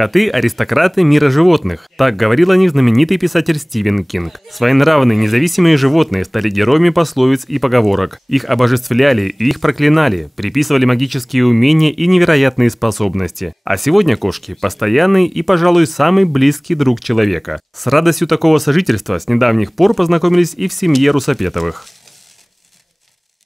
Коты – аристократы мира животных. Так говорил о них знаменитый писатель Стивен Кинг. Своенравные независимые животные стали героями пословиц и поговорок. Их обожествляли и их проклинали, приписывали магические умения и невероятные способности. А сегодня кошки – постоянный и, пожалуй, самый близкий друг человека. С радостью такого сожительства с недавних пор познакомились и в семье Русопетовых.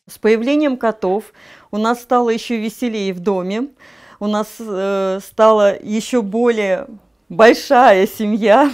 С появлением котов у нас стало еще веселее в доме у нас э, стала еще более большая семья.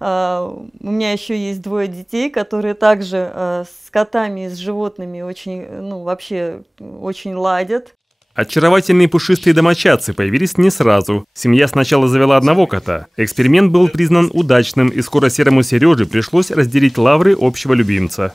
Uh, у меня еще есть двое детей, которые также uh, с котами и с животными очень, ну, вообще очень ладят. Очаровательные пушистые домочадцы появились не сразу. Семья сначала завела одного кота. Эксперимент был признан удачным, и скоро серому Сереже пришлось разделить лавры общего любимца.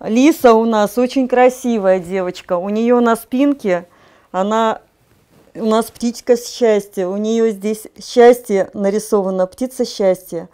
Лиса у нас очень красивая девочка. У нее на спинке она у нас птичка счастья, у нее здесь счастье нарисовано, птица счастья.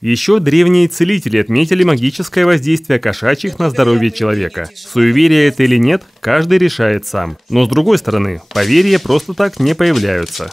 Еще древние целители отметили магическое воздействие кошачьих на здоровье человека. Суеверие это или нет, каждый решает сам. Но с другой стороны, поверья просто так не появляются.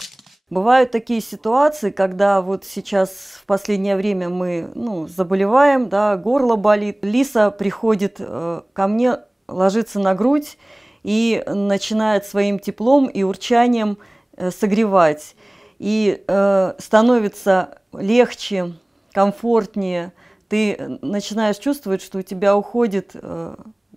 Бывают такие ситуации, когда вот сейчас в последнее время мы ну, заболеваем, да, горло болит, лиса приходит э, ко мне, ложится на грудь и начинает своим теплом и урчанием э, согревать. И э, становится легче, комфортнее. Ты начинаешь чувствовать, что у тебя уходит э,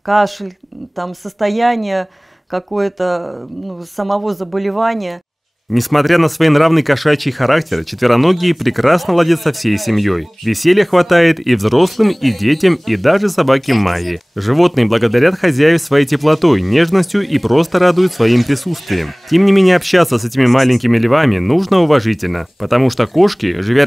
кашель, там состояние какое-то ну, самого заболевания. Несмотря на свой нравный кошачий характер, четвероногие прекрасно ладят со всей семьей. Веселья хватает и взрослым, и детям, и даже собаке Майи. Животные благодарят хозяев своей теплотой, нежностью и просто радуют своим присутствием. Тем не менее, общаться с этими маленькими львами нужно уважительно, потому что кошки, живя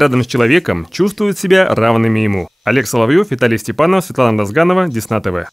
рядом с человеком, чувствуют себя равными ему. Олег Соловьев, Виталий Степанов, Светлана Разганова, Десна ТВ.